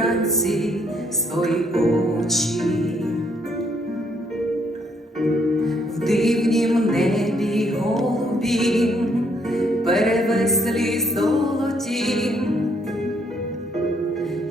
вранці свої очі, в дивнім небі голубім перевеслі золоті,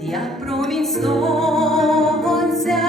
як промінь сонця,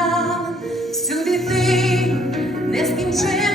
всюди ти не скінчив.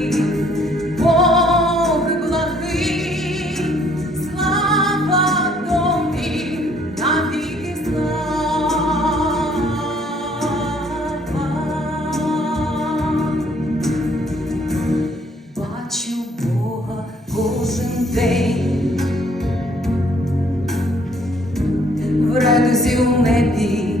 У небі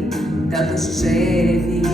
та дощеві,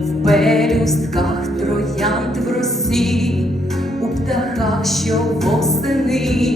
в пелюстках троянд в росі, у птахах, що восени.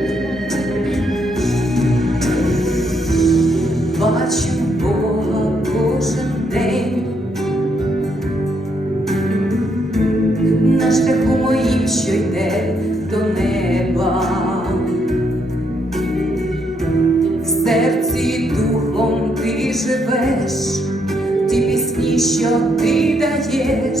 що ти даєш.